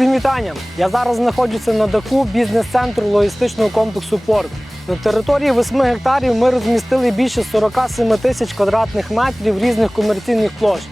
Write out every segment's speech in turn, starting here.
Всім вітання! Я зараз знаходжуся на даху бізнес-центру логістичного комплексу Порт. На території 8 гектарів ми розмістили більше 47 тисяч квадратних метрів різних комерційних площ.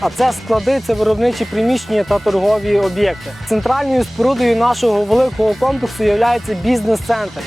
А це склади, це виробничі приміщення та торгові об'єкти. Центральною спорудою нашого великого комплексу є бізнес-центр.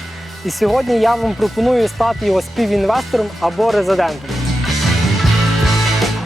І сьогодні я вам пропоную стати його співінвестором або резидентом.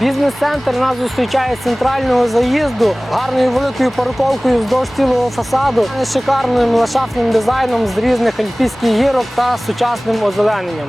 Бізнес-центр нас зустрічає з центрального заїзду, гарною великою парковкою вздовж цілого фасаду, шикарним ландшафтним дизайном з різних альпійських гірок та сучасним озелененням.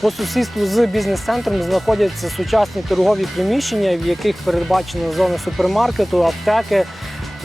По сусідству з бізнес-центром знаходяться сучасні торгові приміщення, в яких передбачена зона супермаркету, аптеки,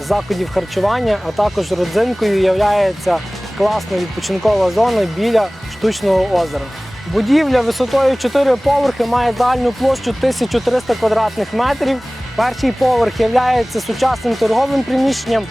закладів харчування, а також родзинкою є класна відпочинкова зона біля штучного озера. Будівля висотою 4 поверхи має загальну площу 1300 квадратних метрів. Перший поверх є сучасним торговим приміщенням,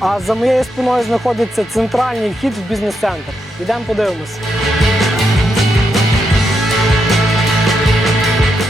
а за моєю спиною знаходиться центральний вхід в бізнес-центр. Йдемо подивимося.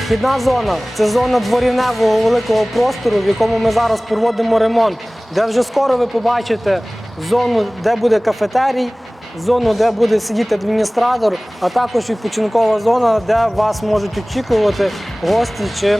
Вхідна зона це зона дворівневого великого простору, в якому ми зараз проводимо ремонт, де вже скоро ви побачите зону, де буде кафетерій, зону, де буде сидіти адміністратор, а також відпочинкова зона, де вас можуть очікувати гості чи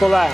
колеги.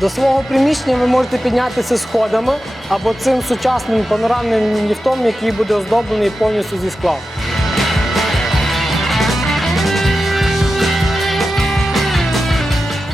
До свого приміщення ви можете піднятися сходами або цим сучасним панорамним ліфтом, який буде оздоблений повністю зі скла.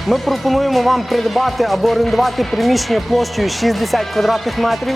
Ми пропонуємо вам придбати або орендувати приміщення площею 60 квадратних метрів,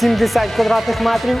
70 квадратних метрів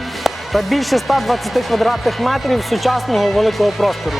та більше 120 квадратних метрів сучасного великого простору.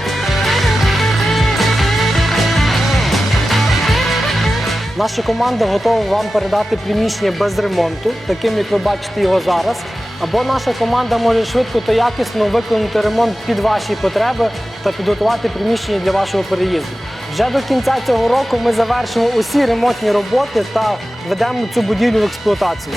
Наша команда готова вам передати приміщення без ремонту, таким як ви бачите його зараз. Або наша команда може швидко та якісно виконати ремонт під ваші потреби та підготувати приміщення для вашого переїзду. Вже до кінця цього року ми завершимо усі ремонтні роботи та введемо цю будівлю в експлуатацію.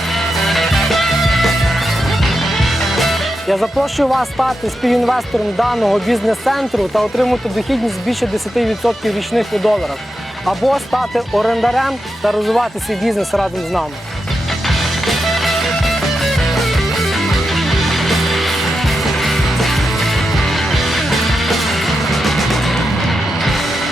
Я запрошую вас стати співінвестором даного бізнес-центру та отримати дохідність більше 10% річних у доларах. Або стати орендарем та розвивати свій бізнес разом з нами.